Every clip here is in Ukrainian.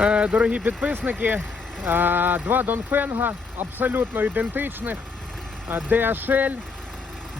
Е, Дорогі підписники, е, два Донфенга абсолютно ідентичних. Е, DHL,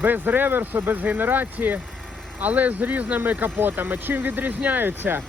без реверсу, без генерації, але з різними капотами. Чим відрізняються?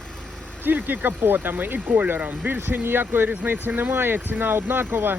Тільки капотами і кольором. Більше ніякої різниці немає, ціна однакова.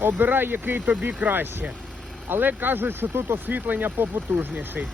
Обирай, який тобі краще. Але кажуть, що тут освітлення попотужніший.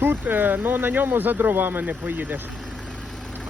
Тут ну, на ньому за дровами не поїдеш.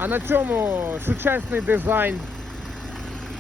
А на цьому сучасний дизайн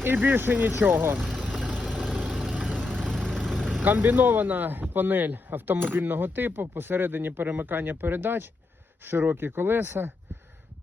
і більше нічого. Комбінована панель автомобільного типу, посередині перемикання передач, широкі колеса,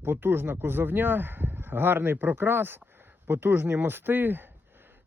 потужна кузовня, гарний прокрас, потужні мости.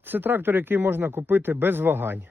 Це трактор, який можна купити без вагань.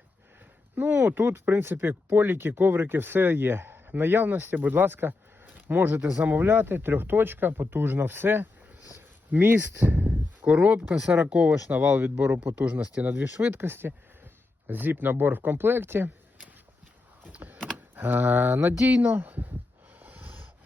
Ну, тут, в принципі, поліки, коврики, все є. В наявності, будь ласка, можете замовляти. Трьохточка, потужно все. Міст, коробка 40 вал відбору потужності на дві швидкості. Зіп набор в комплекті. Е, надійно.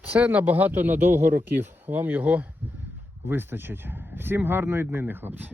Це набагато на довго років. Вам його вистачить. Всім гарної днини, хлопці.